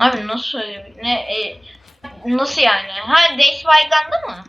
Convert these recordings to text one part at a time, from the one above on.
Abi nasıl söyleyeyim? Ne e, nasıl yani? Ha Days Bygone'da mı?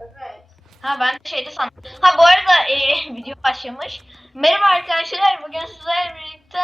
Evet. Ha ben de şeyde sandım. Ha bu arada e, video başlamış. Merhaba arkadaşlar. Bugün sizlerle birlikte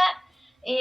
e,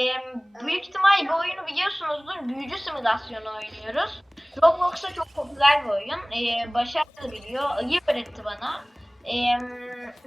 büyük ihtimal bu oyunu biliyorsunuzdur. Büyücü simülasyonu oynuyoruz. Roblox'ta çok popüler bir oyun. E, Başar da biliyor. Ali öğretti bana. E,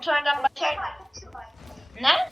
sonradan Başar... Ne?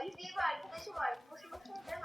Ali diye bir arkadaşı var.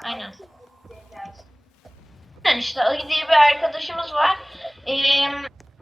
Aynen. Yani işte Ali diye bir arkadaşımız var. Ee,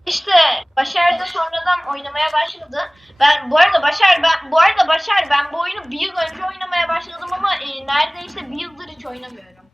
işte Başar da sonradan oynamaya başladı. Ben bu arada Başar ben bu arada Başar ben bu oyunu bir yıl önce oynamaya başladım ama e, neredeyse bir yıldır hiç oynamıyorum.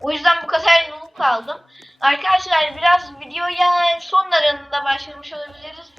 O yüzden bu kadar yıllık kaldım. Arkadaşlar biraz videoya sonlarında başlamış olabiliriz.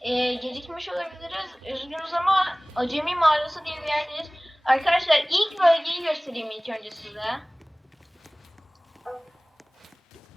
Ee, gecikmiş olabiliriz. Üzgünüz ama Acemi Mağarası diye bir yerdeyiz. Arkadaşlar ilk bölgeyi göstereyim ilk önce size.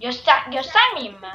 Göster göstermeyeyim mi?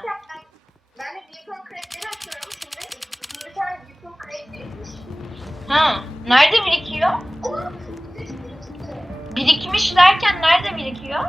Ben de Beacon Crack'leri açıyorum şimdi. Bir tane Beacon Crack birikmiş. Ha, nerede birikiyor? Birikmiş derken nerede birikiyor?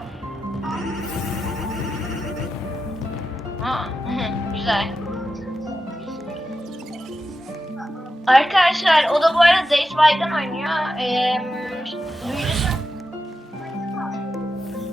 Ha, güzel. Arkadaşlar o da bu arada Days By'dan oynuyor. Ee,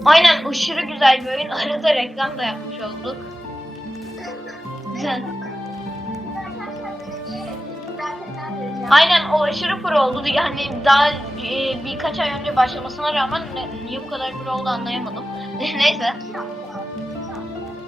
Aynen aşırı güzel bir oyun. Arada reklam da yapmış olduk. Güzel. Aynen o aşırı pro oldu. Yani daha e, birkaç ay önce başlamasına rağmen ne- niye bu kadar pro oldu anlayamadım. Neyse.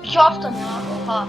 İki hafta mı? Oha.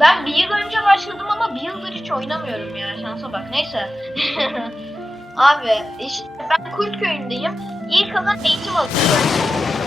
Ben bir yıl önce başladım ama bir yıldır hiç oynamıyorum ya. Şansa bak. Neyse. Abi işte ben Kurt köyündeyim. İlk alan eğitim alıyor.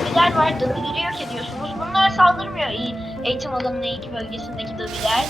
Dabiler var. Dabileri yok ediyorsunuz. Bunlar saldırmıyor iyi eğitim alanının ilk bölgesindeki dabiler.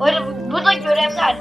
Böyle bu, bu da görevler.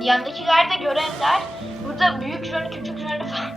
Yandakiler de görevler. Burada büyük Johnny, küçük Johnny falan.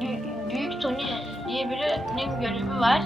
Büyük, Tony diye birinin görevi var.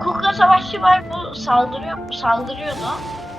Kukla savaşçı var. Bu saldırıyor, saldırıyordu.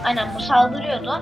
Aynen bu saldırıyordu.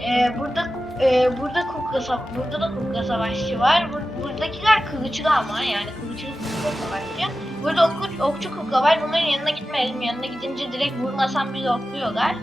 Ee, burada e, burada kukla burada da kukla savaşçı var. Bur- buradakiler kılıçlı ama yani kılıçlı kukla savaşçı. Burada okçu, okçu kukla var. Bunların yanına gitmeyelim. Yanına gidince direkt vurmasam bile okluyorlar.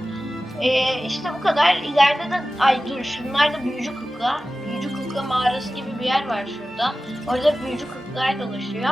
Ee, işte bu kadar. İleride de ay dur şunlar da büyücü kukla. Büyücü kukla mağarası gibi bir yer var şurada. Orada büyücü kuklalar dolaşıyor.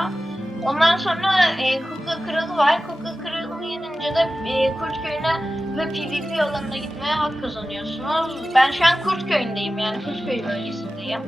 Ondan sonra e, kukla kralı var. Kukla kralını yenince de e, Kurt köyüne ve PvP alanına gitmeye hak kazanıyorsunuz. Ben şu an Kurt köyündeyim yani Kurt köyü bölgesindeyim.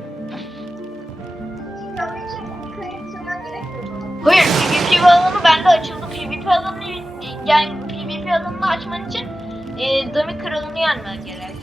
Hayır PvP alanı bende açıldı. PvP alanı yani PvP alanını açman için e, Dami kralını yenmen gerek.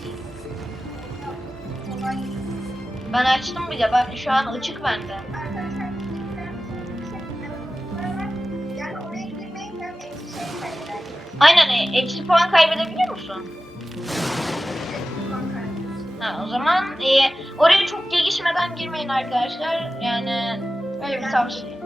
Ben açtım bile. Ben şu an açık bende. Aynen e, eksi puan kaybedebiliyor musun? Ha, o zaman e, oraya çok gelişmeden girmeyin arkadaşlar. Yani öyle bir tavsiye.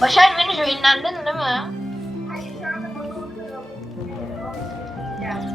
Başar beni joinlendin değil mi?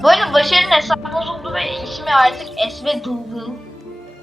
Bu arada Başar'ın hesabı bozuldu ve ismi artık Esme Dulgul.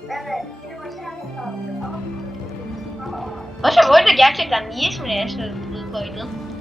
Evet, ama Başar bu arada gerçekten niye ismini Esme Dulgul koydun?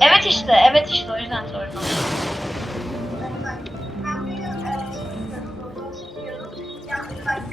Evet işte, evet işte o yüzden sordum.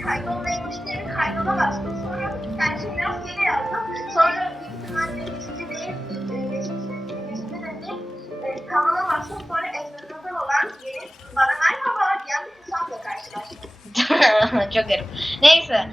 Kaydolmayı müşteri kaydola bastım. Sonra ben şimdi biraz geri yazdım. Sonra büyük ihtimalle geçici değil, geçici, geçici de değil. Kanala bastım. Sonra ezberden olan yeni bana merhaba diyen bir hesapla karşılaştım. Çok garip. Neyse,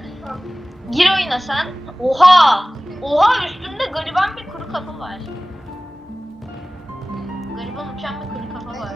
gir oyuna sen. Oha! Oha üstünde gariban bir kuru kafa var. Gariban uçan bir kuru kafa var.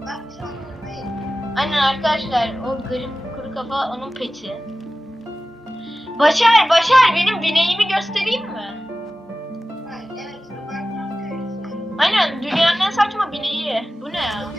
Buradayım. Aynen arkadaşlar o garip kuru kafa onun peti. Başar, Başar benim bineğimi göstereyim mi? Aynen dünyanın en saçma bineği. Bu ne ya?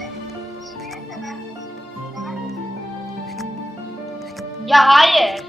Ya hayır.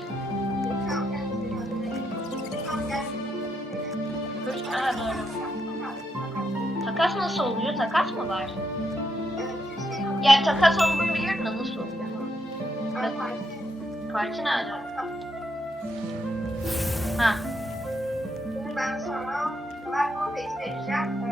Takas nasıl oluyor? Takas mı var? Yani takas olduğunu biliyorum da nasıl? Parti nerede? Ha. Ben sana Magma Face vereceğim.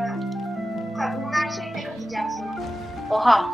Tabii bunlar şeyleri atacaksın. Oha.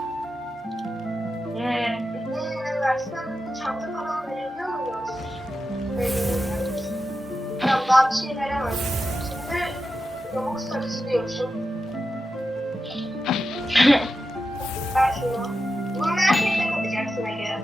Ee, Ne versen çanta falan verebiliyor muyuz? Tamam daha bir şey veremem. Şimdi Robux sarısı diyorsun. Ver şunu. Bunun her şeyi de katacaksın Ege.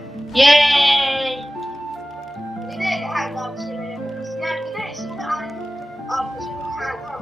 Bir de her daha bir şey veremiyoruz. Yani bir de şimdi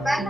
ben de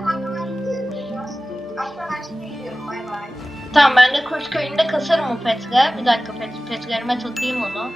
aslında ben şimdi gidiyorum bay bay. Tamam ben de kuş köyünde kasarım o Petra. Bir dakika pet, petlerime takayım onu.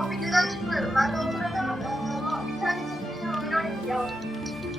O videodan çıkmıyorum. Ben de bir tane teknoloji oyunu oynayacağım.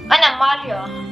Aynen Mario.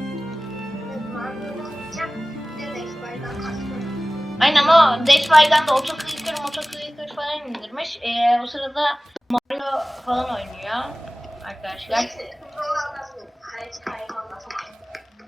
Aynen o Death By'dan da otoclicker motoclicker falan indirmiş. Ee, o sırada Mario falan oynuyor. Arkadaşlar. Neyse.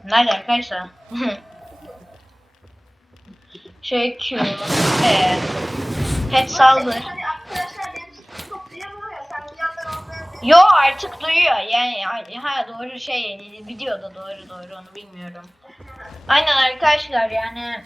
Nerede arkadaşlar? şey Q. Ee, pet saldır. Yo artık duyuyor yani ha doğru şey videoda doğru doğru onu bilmiyorum. Aynen arkadaşlar yani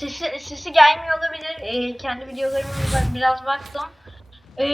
sesi, sesi gelmiyor olabilir. Ee, kendi videolarıma biraz baktım. Ee,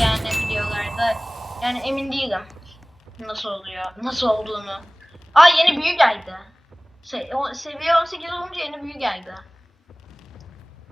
yani videolarda yani emin değilim nasıl oluyor nasıl olduğunu. Aa yeni büyü geldi. Se seviye 18 olunca yeni büyü geldi.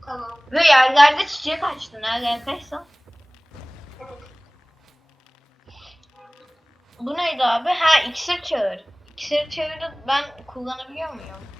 Tamam. Ve yerlerde çiçek açtı nerede arkadaşlar? Bu neydi abi? Ha iksir çağır. İksir çağırı ben kullanabiliyor muyum?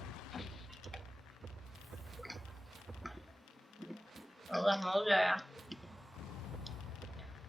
Allah ne oluyor ya?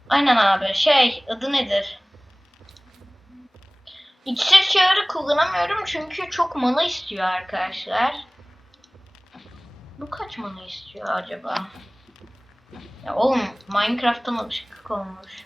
Aynen abi şey adı nedir? İksir çağırı kullanamıyorum çünkü çok mana istiyor arkadaşlar. Bu kaç mana istiyor acaba? Ya oğlum Minecraft'tan alışıklık olmuş.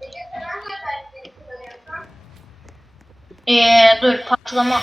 Peki sen hangi özellikleri kullanıyorsun? Ee, dur patlama.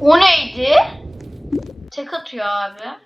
O neydi? Tek atıyor abi.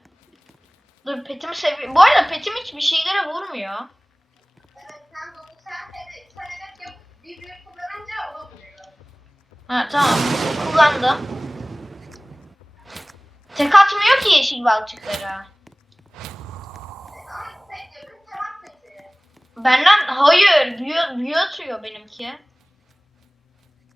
Dur petimi sevi... Bu arada petim hiç bir şeylere vurmuyor. Evet, sen bunu sen kullanınca. Ha tamam. Kullandım. Tek atmıyor ki yeşil balçıklara. Benden hayır büyü, büyü atıyor benimki.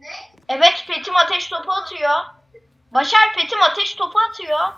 Ne? Evet petim ateş topu atıyor. Başar petim ateş topu atıyor.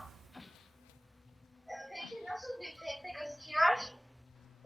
Peki nasıl bir sesle gözüküyor?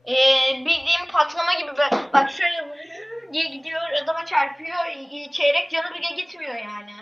Ee, bildiğim patlama gibi böyle, bak şöyle diye gidiyor adama çarpıyor e, çeyrek canı bile gitmiyor yani.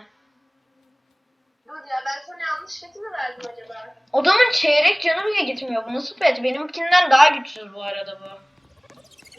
Dur ya ben sana yanlış sesi mi verdim acaba? Adamın çeyrek canı bile gitmiyor. Bu nasıl pet? Benimkinden daha güçsüz bu arada bu.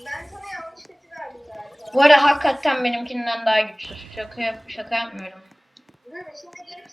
Ben sana yanlış sesi verdim galiba. Bu arada hakikaten benimkinden daha güçsüz. Şaka yap şaka yapmıyorum.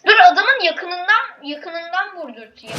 Dur adamın yakınından yakınından vurdurtayım.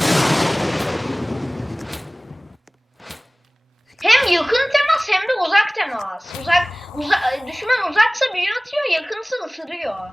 Hem yakın temas hem de uzak temas. Uzak uza, düşman uzaksa büyü atıyor, yakınsa ısırıyor.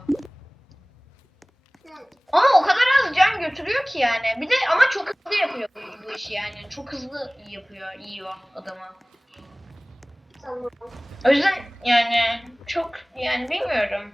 Ama o kadar az can götürüyor ki yani. Bir de ama çok hızlı yapıyor bu, bu işi yani. Çok hızlı yapıyor, yiyor adamı. tamam. O yüzden yani çok yani bilmiyorum.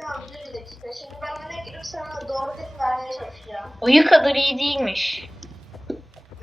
Tamam dur bir dakika. Şimdi ben öne girip sana doğru ses vermeye çalışacağım. Oyu kadar iyi değilmiş.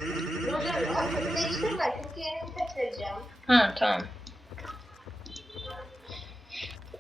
Dur. Arkası değiştirme çünkü yeni bir vereceğim. Ha tamam.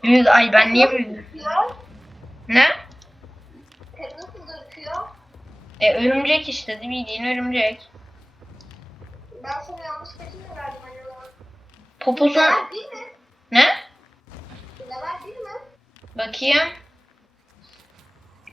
Büyük ay ben niye? Gözüküyor. Ne? Nasıl gözüküyor? E örümcek işte bildiğin örümcek. Ben sana yanlış sesi mi verdim acaba? Poposun Level değil mi? ne? Level değil? Bakayım.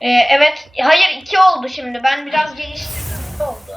E, evet hayır iki oldu şimdi. Ben biraz geliştirdim. Oldu.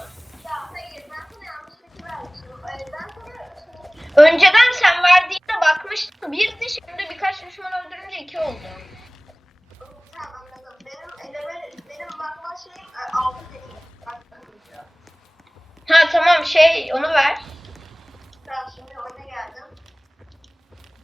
Ya hayır ben sana yanlış sesi vermişim. Ee, ben sana... Önceden sen verdiğinde bakmıştım. Birdi şimdi birkaç düşman öldürünce iki oldu. Tamam anladım. Benim level, benim bakma şeyim e, altı sesim. Bak bakınca. Ha tamam şey onu ver. Tamam şimdi oyuna geldim.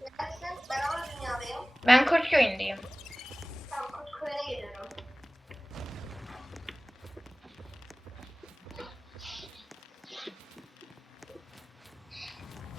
Neredesin? Ben ama dünyadayım. Ben Koçköy'ündeyim. Tamam Kurt Köyü'ne geliyorum.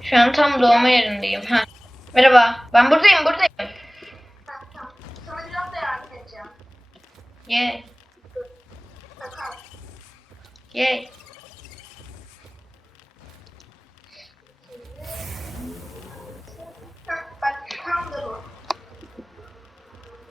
Şu an tam doğma yerindeyim. Ha. Merhaba. Ben buradayım buradayım. Tamam. Sana biraz da yardım edeceğim. Yay. Sakal. Yay. Ha, bak tam da bu.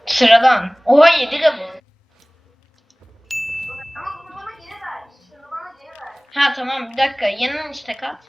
Sıradan. Oha yedi de bu. Ama bunu bana geri ver. Şunu bana geri ver. Ha tamam bir dakika. Yanına işte kat.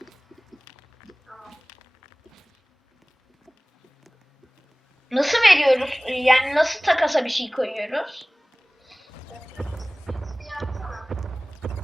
Nasıl veriyoruz? Yani nasıl takasa bir şey koyuyoruz?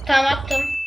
Tamam attım.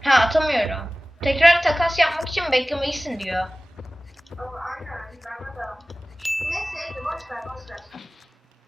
Ha atamıyorum. Tekrar takas yapmak için beklemelisin diyor.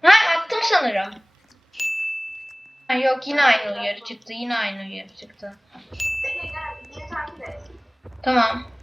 Ha attım sanırım. Ha, yok yine aynı uyarı çıktı. Yine aynı uyarı çıktı. Tamam.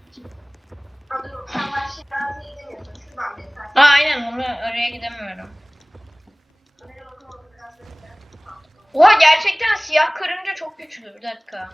Aynen onu oraya gidemiyorum. Oha gerçekten siyah karınca çok güçlü. Bir dakika.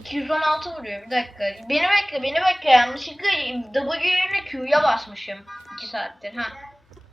216 vuruyor bir dakika. Beni bekle beni bekle yanlışlıkla W yerine Q'ya basmışım. 2 saattir ha.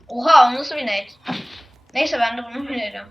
Oha o nasıl bir net? Neyse ben de bunu bilirim.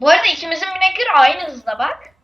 Bu arada ikimizin binekleri aynı hızda bak.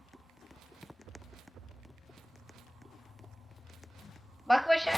Bak Başar.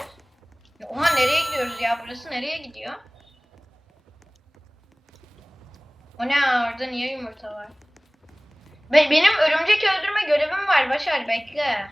Oha nereye gidiyoruz ya? Burası nereye gidiyor? O ne orada niye yumurta var? Be- benim örümcek öldürme görevim var Başar bekle.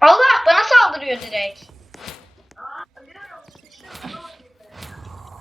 Allah bana saldırıyor direkt.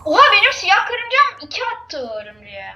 Oha benim siyah karıncam iki attı örümceğe.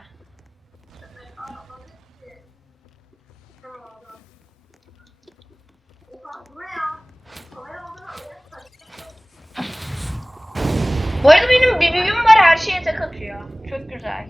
Bu arada benim bir bibim var her şeye tak atıyor. Çok güzel.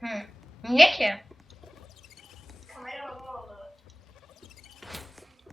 Hı. Niye ki?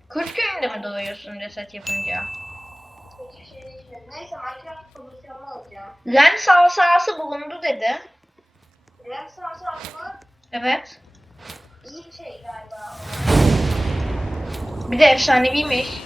40 günde mi doğuyorsun reset yapınca? Neyse Minecraft komisyonu bulundu dedi. Lens asası mı? Evet. İyi bir şey galiba. Bir de efsaneviymiş.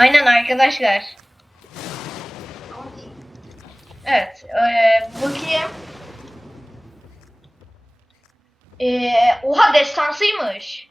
Aynen arkadaşlar. Evet. Ee, bakayım. Ee, oha destansıymış.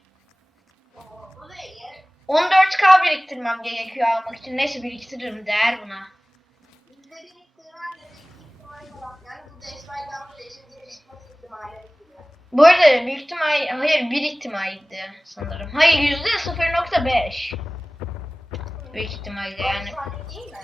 14k biriktirmem gerekiyor almak için. Neyse biriktiririm değer buna. Bu arada büyük ihtimal, hayır bir ihtimaldi sanırım. Hayır yüzde 0.5. Büyük ihtimalle yani. Değil mi?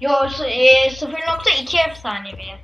Yo e, 0.2 efsanevi.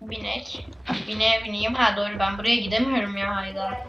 Binek. Bineğe bineyim. Ha doğru ben buraya gidemiyorum ya hayda.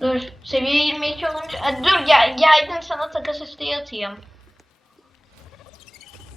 Dur seviye 22 olunca. Aa, dur gel geldim sana takas isteği atayım.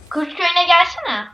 Kurt köyüne gelsene.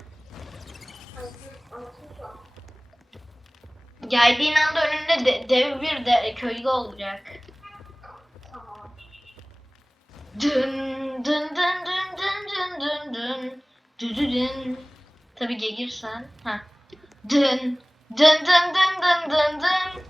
hani dur, anlatayım şu an. Geldiğin anda önünde de- dev bir de köylü olacak. Tamam. Dın dın dın dın dın dın dın dın dın dın. Tabi gelirsen. Ha. Dın dın dın dın dın dın dın.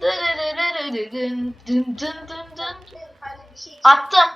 Dın dın dın dın dın. Hani şey Attım.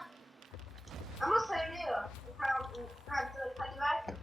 Ama ver.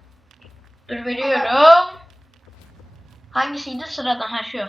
Dur veriyorum. Hangisiydi sırada? Ha şu.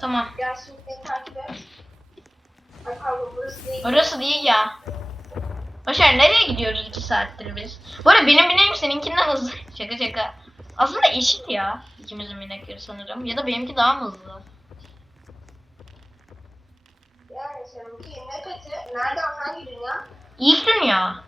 Tamam. Ya şimdi beni takip et. Ay pardon burası değil. Orası değil ya. Başar nereye gidiyoruz iki saattir biz? Bu arada benim bineğim seninkinden hızlı. şaka şaka. Aslında eşit ya. ikimizin binekleri sanırım. Ya da benimki daha mı hızlı? Yani seninki ne kötü? Nereden hangi dünya? İlk dünya.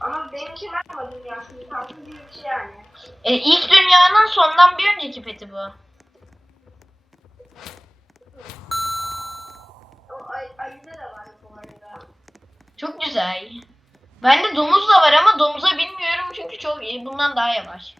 Ama benimki merhaba dünyası. Tatlı bir şey yani. E, ilk dünyanın sondan bir önceki peti bu. O ay, ayıda da var bu arada. Çok güzel. Bende domuz da var ama domuza bilmiyorum çünkü çok bundan daha yavaş.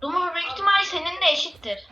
Dumur büyük ihtimal seninle eşittir.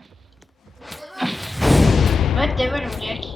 Evet dev örümcek.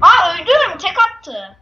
Aa öldürürüm tek attı.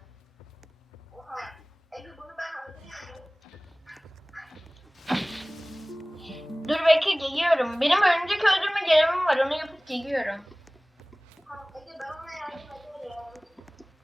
Dur bekle geliyorum. Benim örümcek öldürme görevim var onu yapıp geliyorum.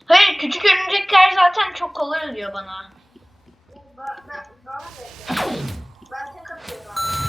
Hayır küçük örümcekler zaten çok kolay oluyor bana.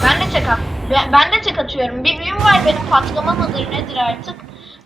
Ben de tek at ben, ben de tek atıyorum. Bir büyüm var benim patlama mıdır nedir artık.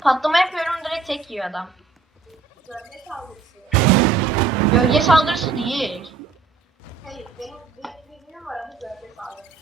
Patlama yapıyorum direkt tek yiyor adam. Gölge saldırısı. Gölge saldırısı değil. Hayır benim bir bilgim var ama gölge saldırısı.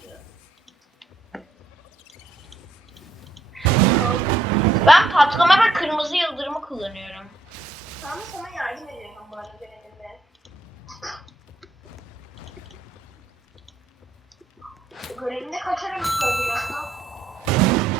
Ben patlama ve kırmızı yıldırımı kullanıyorum. Sana sana yardım ediyorum bu arada görevimde. Görevimde kaçarım söylüyorsun.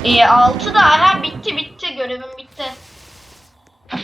Ee, 6 da aha bitti bitti görevim bitti.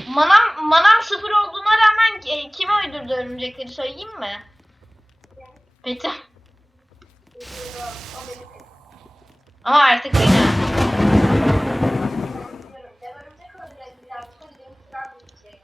Manam manam sıfır olduğuna rağmen e, kimi öldürdü örümcekleri söyleyeyim mi? Benim Ama artık. Biliyorum. Dev örümcek öldürelim birazcık. Hadi benim sıram bitecek.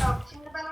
Tamam şimdi ben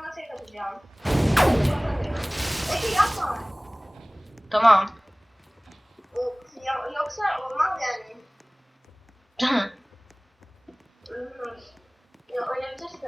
Peki yapma. Tamam. Yoksa olmaz yani. Hı. Ya oynayabilirsin.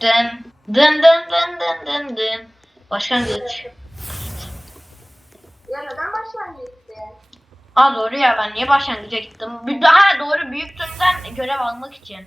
dın dın dın dın dın dın dın. Başlangıç. Ya neden başlangıçtı? Aa doğru ya ben niye başlangıca gittim? Bir daha doğru büyük türden görev almak için.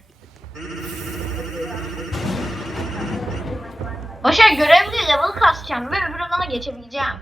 Başa görevli level kasacağım ve öbür alana geçebileceğim.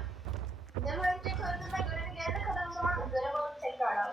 Dev örümcek öldürme görevi gelene kadar o zaman görev alıp tekrar al.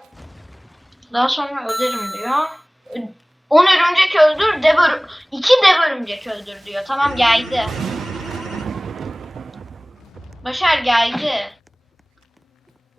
Daha sonra öderim diyor. 10 örümcek öldür, dev ör 2 dev örümcek öldür diyor. Tamam geldi. Başar geldi.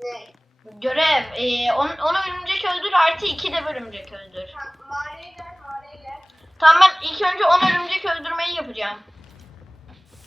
Ne? Görev. Ee, 10 örümcek öldür artı 2 dev örümcek öldür. Ha, mağaraya gel, mağaraya gel. Tamam ben ilk önce 10 örümcek öldürmeyi yapacağım.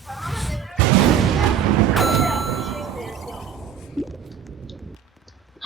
Tamam mı? Dev örümcek bir şey istiyorsun.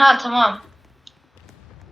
Ha tamam.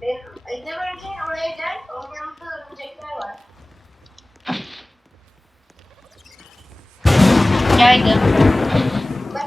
Benim, e, dev örümceğin oraya gel, onun yanında örümcekler var. Geldi. Bak.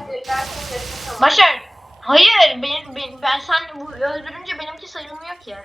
Başar. Hayır ben, ben, ben sen bu öldürünce benimki sayılmıyor ki.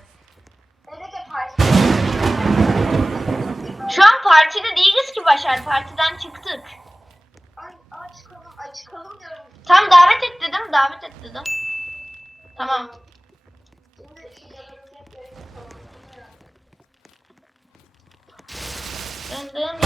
Parti? Şu an partide değiliz ki Başar. Partiden çıktık. Ay, ay çıkalım, ay çıkalım diyorum. Tam davet et dedim. Davet et dedim. Tamam. Dın.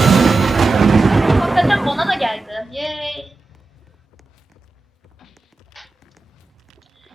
Hakikaten bana da geldi. Yay.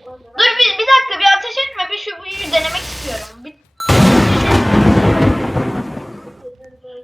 Dur bir, bir dakika bir ateş etme. Bir şu büyüyü denemek istiyorum. Bir...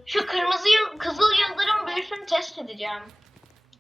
Şu kırmızı yıl, kızıl yıldırım büyüsünü test edeceğim.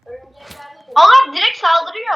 Örümcekler de Allah direkt saldırıyor.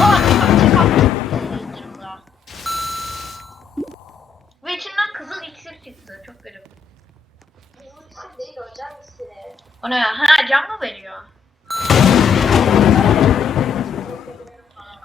Oha tek tek attı kızıl yıldırımla. Ve içinden kızıl iksir çıktı. Çok garip. Bizim için değil hocam misiri. O ne ya? Ha can mı veriyor?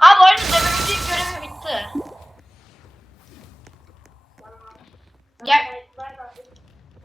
Aa bu arada devrimcilik görevi bitti. Gel.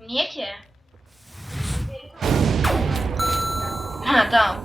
Niye ki? Tamam.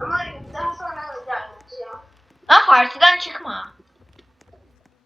Ama daha sonra alacağım. Ha partiden çıkma.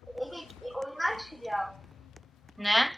Ege oyundan çıkacağım. Ne?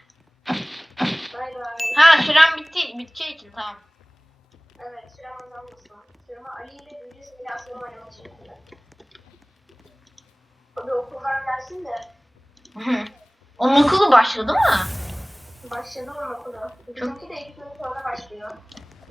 Bay bay. Ha süren bitti. Biteceği için tamam. Evet sürem azalmasın. Süremi Ali ile Büyücü simülasyonu oynamak için. O bir okuldan gelsin de. Onun okulu başladı mı? Başladı onun okulu. Bizimki de iki gün sonra başlıyor.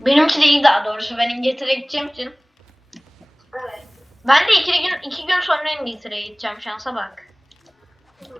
Benimki değil daha doğrusu. Ben İngiltere'ye gideceğim için. Evet. Ben de iki gün, iki gün sonra İngiltere'ye gideceğim. Şansa bak. De.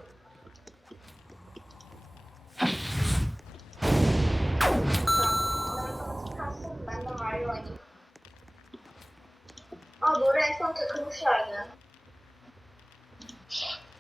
Aa doğru en son takılmışlardı.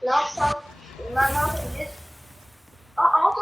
Ne yapsam? Ben ne yapabilir? Aa auto.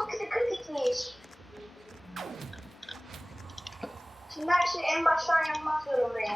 Şimdi her şeyi en baştan yapmak zorundayım.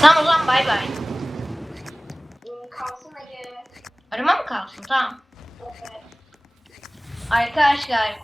Tamam o zaman bay bay. Hmm, Kalsın Ege. Arama mı kalsın? Tamam. Evet. Arkadaşlar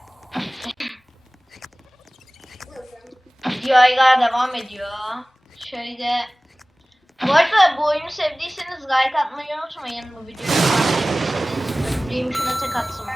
video aylar devam ediyor. Şöyle bu arada bu oyunu sevdiyseniz like atmayı unutmayın bu videoyu. Örümceğim şuna tek atsın be.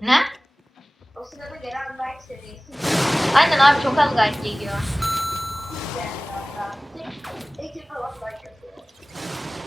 Ne? Sırada gelen like seviyesi. Aynen abi çok az like geliyor.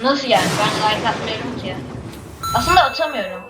Nasıl yani? Ben like atmıyorum ki. Aslında atamıyorum.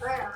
Aynen.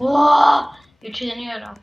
Oo, güçleniyorum.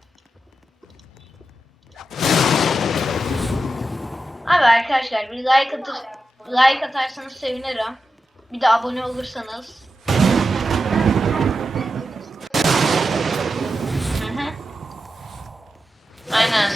Abi arkadaşlar bir like atır, like atarsanız sevinirim. Bir de abone olursanız. Hı hı. Aynen.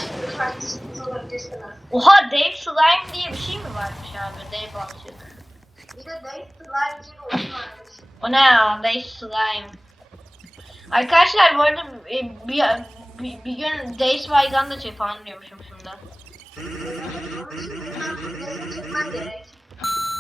Oha Dave Slime diye bir şey mi varmış abi? Dave Balçık. Bir de Dave Slime diye bir oyun varmış. O ne ya? Dave Slime. Arkadaşlar bu arada e, bir, bir, bir gün Dave Swygan da çek falan diyormuşum şimdi.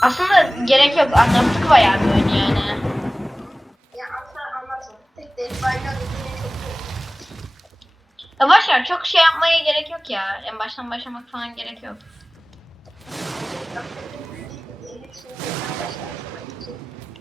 Aslında gerek yok anlattık bayağı bir oyun yani. Ya aslında anlatma. Tek çok seviyorum. Ya başlar çok şey yapmaya gerek yok ya. En baştan başlamak falan gerek yok.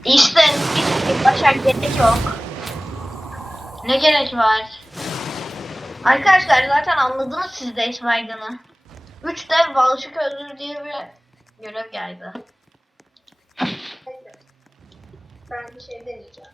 İşte başlar gerek yok. Ne gerek var? Arkadaşlar zaten anladınız siz de Swygan'ı. 3 dev balışık öldür diye bir görev geldi. Ben bir şey deneyeceğim.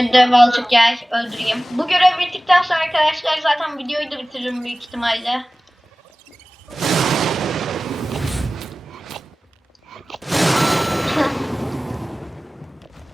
Hadi dev balışık gel öldüreyim. Bu görev bittikten sonra arkadaşlar zaten videoyu da bitiririm büyük ihtimalle.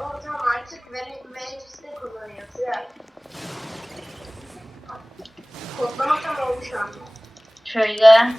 O zaman artık Ventus'te kullanıyor. Güzel. Kodlama tam olmuş ama. Şöyle.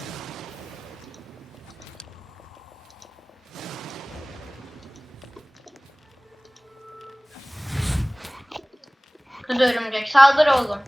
Kız örümcek saldır oğlum.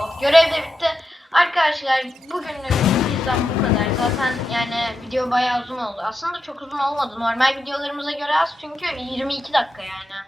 Oh, görev de bitti. Arkadaşlar bugünlük bizden bu kadar. Zaten yani video bayağı uzun oldu. Aslında çok uzun olmadı. Normal videolarımıza göre az çünkü 22 dakika yani.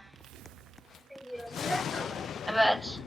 Evet.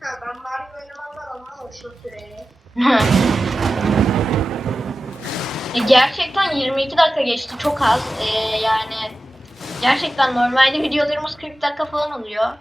Ha ben Mario oynamamdan anlamamışım süreyi. E, gerçekten 22 dakika geçti çok az. E, yani gerçekten normalde videolarımız 40 dakika falan oluyor.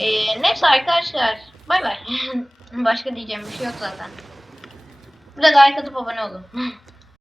E, neyse arkadaşlar bay bay. Başka diyeceğim bir şey yok zaten. Bir de like atıp abone olun.